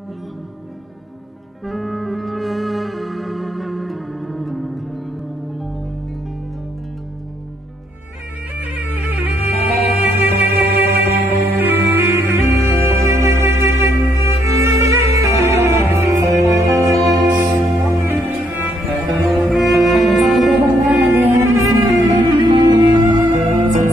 Mm-hmm.